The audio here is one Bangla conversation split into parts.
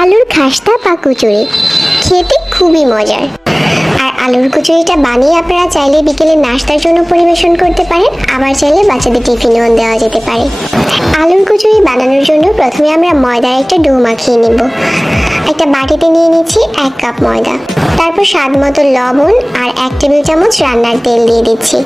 আলুর খাস্তা বা কচুরি। খেতে খুবই মজার। আর আলুর কচুরিটা বানিয়ে আপনারা চাইলে বিকেলে নাস্তার জন্য পরিবেশন করতে পারেন। আবার চাইলে বাচ্চাদের টিফিনেও দেওয়া যেতে পারে। আলুর কচুরি বানানোর জন্য প্রথমে আমরা ময়দার একটা ডো মাখিয়ে নেব। একটা বাটিতে নিয়ে নিচ্ছি এক কাপ ময়দা। তারপর স্বাদ মতো লবণ আর এক টেবিল চামচ রান্নার তেল দিয়ে দিচ্ছি।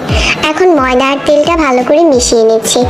এখন ময়দা আর তেলটা ভালো করে মিশিয়ে নিচ্ছি।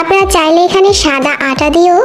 আপনারা চাইলে এখানে সাদা আটা দিয়েও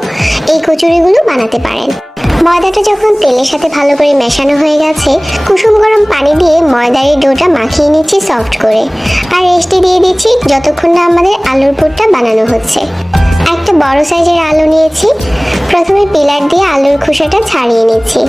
এই কচুরিগুলো বানাতে পারেন। ময়দাটা যখন তেলের সাথে ভালো করে মেশানো হয়ে গেছে, কুসুম গরম পানি দিয়ে ময়দার এই ডোটা মাখিয়ে নিচ্ছি সফট করে। আর রেস্টে দিয়ে দিচ্ছি যতক্ষণ না আমাদের আলুর পুরটা বানানো হচ্ছে। একটা বড় সাইজের আলু নিয়েছি। প্রথমে পিলার দিয়ে আলুর খোসাটা ছাড়িয়ে নিচ্ছি।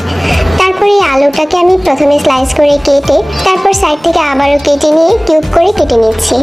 তারপর এই আলুটাকে আমি প্রথমে স্লাইস করে কেটে, তারপর সাইড থেকে আবারও কেটে নিয়ে কিউব করে কেটে নিচ্ছি।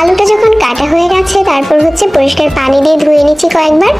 আলুটা যখন কাটা হয়ে গেছে, তারপর হচ্ছে পরিষ্কার পানি দিয়ে ধুয়ে নিচ্ছি কয়েকবার।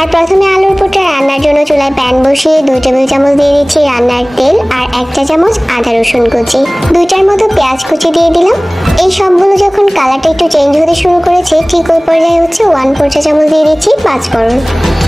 আর প্রথমে আলুর পুরটা রান্নার জন্য চুলায় প্যান বসিয়ে দুই টেবিল চামচ দিয়ে দিচ্ছি রান্নার তেল আর এক চা চামচ আদা রসুন কুচি। দুইটার মতো পেঁয়াজ কুচি দিয়ে দিলাম। এই সবগুলো যখন কালারটা একটু চেঞ্জ হতে শুরু করেছে, ঠিক ওই পর্যায়ে হচ্ছে ওয়ান ফোর চা চামচ দিয়ে দিচ্ছি পাঁচ পাঁচফোড়ন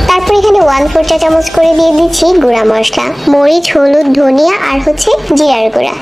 তারপর এখানে ওয়ান ফোর চা চামচ করে দিয়ে দিচ্ছি গুঁড়া মশলা, মরিচ, হলুদ, ধনিয়া আর হচ্ছে জিরার গুঁড়া।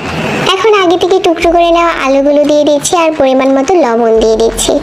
আগে থেকে টুকরো করে নেওয়া আলুগুলো দিয়ে দিচ্ছি আর পরিমাণ মতো লবণ দিয়ে দিচ্ছি।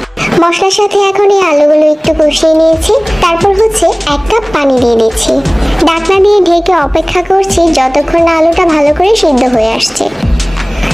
মশলার সাথে এখন এই আলুগুলো একটু কষিয়ে নিয়েছি। তারপর হচ্ছে এক কাপ পানি দিয়ে দিচ্ছি। ডাকনা দিয়ে ঢেকে অপেক্ষা করছি যতক্ষণ না আলুটা ভালো করে সিদ্ধ হয়ে আসছে।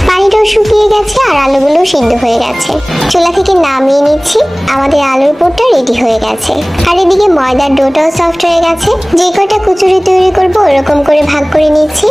পানিটাও শুকিয়ে গেছে আর আলুগুলো সিদ্ধ হয়ে গেছে। চুলা থেকে নামিয়ে নিচ্ছি। আমাদের আলুর পুরটা রেডি হয়ে গেছে। আর এদিকে ময়দার ডোটাও সফট হয়ে গেছে। যে কয়টা কুচুরি তৈরি করব ওরকম করে ভাগ করে নিচ্ছি।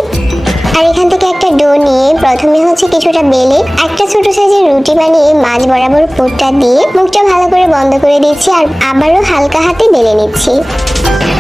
আর এখান থেকে একটা ডো নিয়ে প্রথমে হচ্ছে কিছুটা বেলে একটা ছোট সাইজের রুটি বানিয়ে মাছ বরাবর পুরটা দিয়ে মুখটা ভালো করে বন্ধ করে দিচ্ছি আর আবারও হালকা হাতে বেলে নিচ্ছি।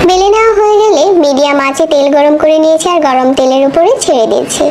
বেলে নেওয়া হয়ে গেলে মিডিয়াম আঁচে তেল গরম করে নিয়েছি আর গরম তেলের উপরে ছেড়ে দিচ্ছি।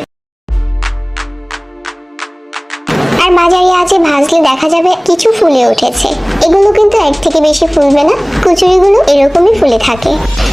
আর বাজারে আছে ভাজলে দেখা যাবে কিছু ফুলে উঠেছে। এগুলো কিন্তু এক থেকে বেশি ফুলবে না। কুচুরিগুলো এরকমই ফুলে থাকে।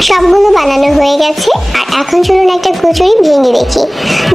সবগুলো বানানো হয়ে গেছে। আর এখন চলুন একটা কুচুরি ভেঙে দেখি।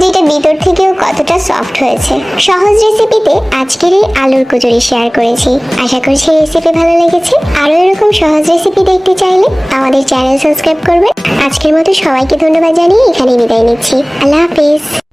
যেটা ভিতর থেকেও কতটা সফট হয়েছে। সহজ রেসিপিতে আজকের এই আলুর কুচুরি শেয়ার করেছি। আশা করছি রেসিপি ভালো লেগেছে। আরও এরকম সহজ রেসিপি দেখতে চাইলে আমাদের চ্যানেল সাবস্ক্রাইব করবেন। আজকের মতো সবাইকে ধন্যবাদ জানিয়ে এখানে বিদায় নিচ্ছি। আল্লাহ হাফিজ।